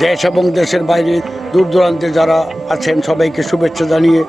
দেশ এবং দেশের বাইরে দূর দূরান্তে যারা আছেন সবাইকে শুভেচ্ছা জানিয়ে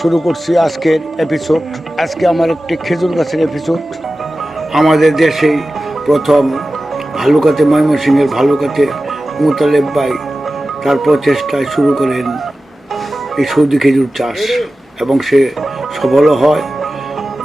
শুরু করছি আজকের এপিসোড আজকে আমার একটি খেজুর গাছের এপিসোড আমাদের দেশে প্রথম ভালুকাতে ময়মনসিংহের ভালুকাতে মুতালেব ভাই তার প্রচেষ্টায় শুরু করেন এই সৌদি খেজুর চাষ এবং সে সফলও হয়।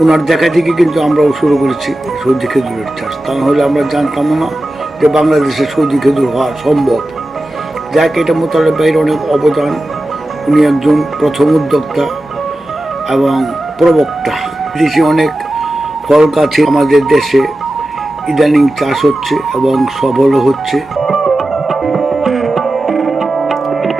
ওনার দেখা থেকে কিন্তু আমরাও শুরু করেছি সৌদি খেজুরের চাষ। তা নাহলে আমরা জানতাম না যে বাংলাদেশে সৌদি খেজুর হওয়া সম্ভব। যাক, এটা মোতালেব ভাইয়ের অনেক অবদান। উনি একজন প্রথম উদ্যোক্তা এবং প্রবক্তা। কৃষি অনেক ফল গাছে আমাদের দেশে ইদানিং চাষ হচ্ছে এবং সফলও হচ্ছে।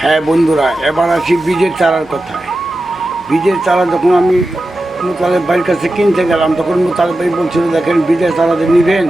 হ্যাঁ বন্ধুরা, এবার আসি বীজের চারার কথায়। বীজের চারা যখন আমি মুতালেব ভাইয়ের কাছে কিনতে গেলাম। তখন মুতালেব ভাই বলছিল, দেখেন বীজের চারা যে নিবেন।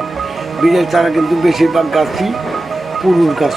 বীজের চারা কিন্তু বেশিরভাগ গাছই পুরুর গাছ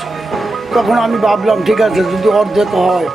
তখন আমি ভাবলাম, ঠিক আছে, যদি অর্ধেক হয়,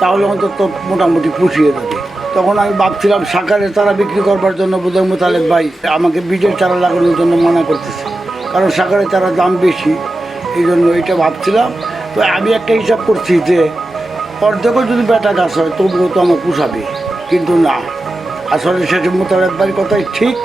তাহলে অন্তত মোটামুটি পুষিয়ে দেবে। তখন আমি ভাবছিলাম সাকারের চারা বিক্রি করবার জন্য বোধহয় মোতালেব ভাই আমাকে বীজের চারা লাগানোর জন্য মানা করতেছে। কারণ সাকারের চারা দাম বেশি, এই জন্য এটা ভাবছিলাম। তো আমি একটা হিসাব করছি যে, অর্ধেকও যদি বেটা গাছ হয়, তবুও তো আমার পুষাবে। কিন্তু না। আসলে শেষ মোতাবেক বাড়ির কথাই ঠিক।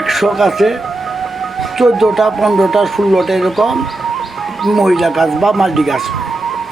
একশো গাছে চোদ্দোটা, পনেরোটা, ষোলোটা এরকম মহিলা গাছ বা মাল্টি গাছ।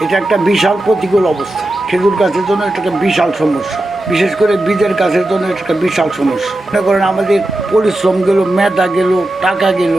এটা একটা বিশাল প্রতিকূল অবস্থা। খেজুর গাছের জন্য এটা একটা বিশাল সমস্যা। বিশেষ করে বীজের গাছের জন্য এটা একটা বিশাল সমস্যা। মনে করেন আমাদের পরিশ্রম গেল, মেধা গেল, টাকা গেল।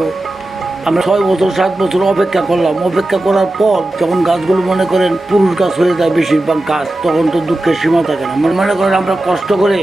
আমরা ছয় বছর, সাত বছর অপেক্ষা করলাম। অপেক্ষা করার পর যখন গাছগুলো মনে করেন পুরুষ গাছ হয়ে যায় বেশিরভাগ গাছ, তখন তো দুঃখের সীমা থাকে না। মনে করেন আমরা কষ্ট করে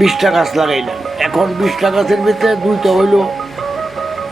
বিশটা গাছ লাগাইলাম এখন বিশটা গাছের ভিতরে দুইটা হইল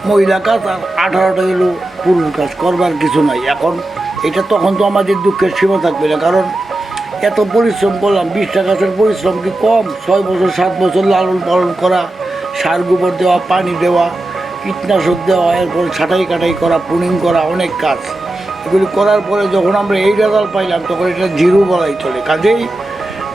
মহিলা গাছ আর আঠারোটা হইল পুরুষ গাছ, করবার কিছু নাই। এখন এটা তখন তো আমাদের দুঃখের সীমা থাকবে না, কারণ এত পরিশ্রম করলাম, বিশটা গাছের পরিশ্রম কি কম? ছয় বছর, সাত বছর লালন পালন করা, সার গোবর দেওয়া, পানি দেওয়া, কীটনাশক দেওয়া, এরপরে ছাটাই কাটাই করা, পুনিং করা, অনেক কাজ। এগুলি করার পরে যখন আমরা এই রেজাল্ট পাইলাম, তখন এটা জিরো বলাই চলে। কাজেই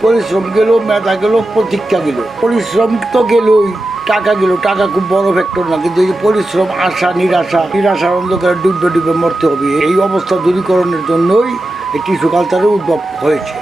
পরিশ্রম গেল, মেধা গেল, প্রতীক্ষা গেল। পরিশ্রম তো গেলই, টাকা গেল। টাকা খুব বড় ফ্যাক্টর না, কিন্তু এই পরিশ্রম, আশা, নিরাশা, নিরাশার অন্ধকারে ডুববে ডুবে মরতে হবে, এই অবস্থা দূরীকরণের জন্যই এই টিস্যু কালচারের উদ্ভব হয়েছে।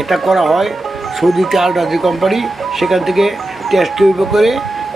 এটা করা হয় সৌদিতে আলরাজি কোম্পানি, সেখান থেকে টেস্ট করে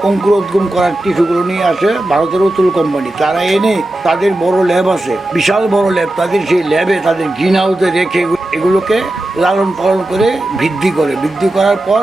অঙ্কুরোদ্গম করার টিস্যুগুলো নিয়ে আসে ভারতের অতুল কোম্পানি তারা এনে তাদের বড় ল্যাব আছে, বিশাল বড় ল্যাব। তাদের সেই ল্যাবে তাদের গ্রিন হাউসে রেখে এগুলোকে লালন পালন করে বৃদ্ধি করে। বৃদ্ধি করার পর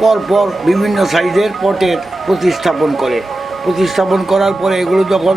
পর পর বিভিন্ন সাইজের পটের প্রতিস্থাপন করে। প্রতিস্থাপন করার পরে এগুলো যখন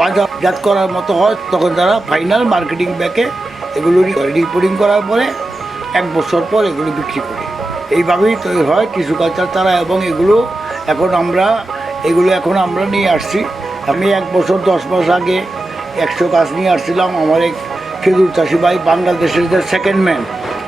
বাজারজাত করার মতো হয়, তখন তারা ফাইনাল মার্কেটিং ব্যাকে এগুলো রিপোর্টিং করার পরে এক বছর পর এগুলো বিক্রি করে। এইভাবেই তৈরি হয় টিস্যু কালচার তারা এবং এগুলো এখন আমরা, এগুলো এখন আমরা নিয়ে আসছি। আমি এক বছর, দশ মাস আগে একশো গাছ নিয়ে আসছিলাম, আমার এক খেজুর চাষি ভাই, বাংলাদেশের যে সেকেন্ড ম্যান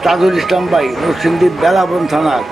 তাজুল ইসলাম ভাই নরসিংদীপ বেলাবন থানার।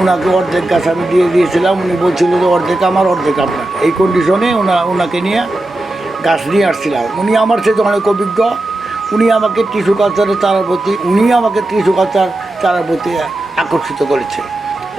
ওনাকে অর্ধেক গাছ আমি দিয়ে দিয়েছিলাম, উনি বলছিল যে অর্ধেক আমার, অর্ধেক আপনার। এই কন্ডিশনে ওনা ওনাকে নিয়ে গাছ নিয়ে আসছিলাম। উনি আমার সাথে অনেক অভিজ্ঞ। উনি আমাকে টিস্যু কালচারের চারার প্রতি উনি আমাকে টিস্যু কালচার চারার প্রতি আকর্ষিত করেছে।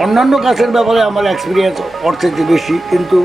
অন্যান্য গাছের ব্যাপারে আমার এক্সপিরিয়েন্স অর্থের চেয়ে বেশি, কিন্তু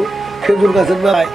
খেজুর গাছের বেলায়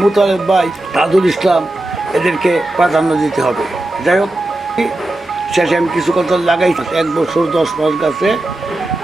মুতালেব ভাই, তাজুল ইসলাম এদেরকে প্রাধান্য দিতে হবে। যাই হোক, শেষে আমি কিছু কথা লাগাই। এক বছর দশ মাস গাছে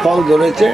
ফল ধরেছে,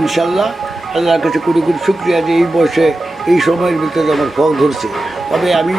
ইনশাল্লাহ। আল্লাহর কাছে কুড়ি কুড়ি শুক্রিয়া যে এই বয়সে, এই সময়ের ভিতরে আমার ফল ধরছে। তবে আমি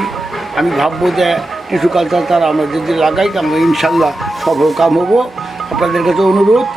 আমি ভাববো যে টিস্যু কালচার তারা আমরা যদি লাগাই আমরা ইনশাল্লাহ সফল কাম হব। আপনাদের কাছে অনুরোধ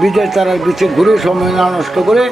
বীজের তারার বিচে ঘুরে সময় না নষ্ট করে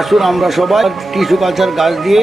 আসুন আমরা সবাই টিস্যু কালচার গাছ দিয়ে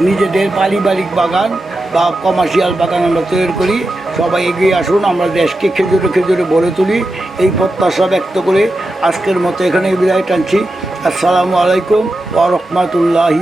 নিজেদের পারিবারিক বাগান বা কমার্শিয়াল বাগান আমরা তৈরি করি সবাই এগিয়ে আসুন আমরা দেশকে খেজুরে খেজুরে ভরে তুলি এই প্রত্যাশা ব্যক্ত করে আজকের মতো এখানে বিদায় টানছি আসসালামু আলাইকুম ওয়া রাহমাতুল্লাহি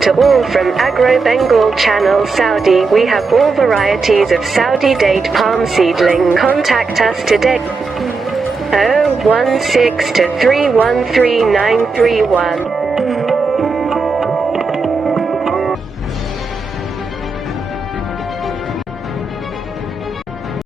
To all from Agro Bengal Channel Saudi, we have all varieties of Saudi date palm seedling. Contact us today. 016 to 313931.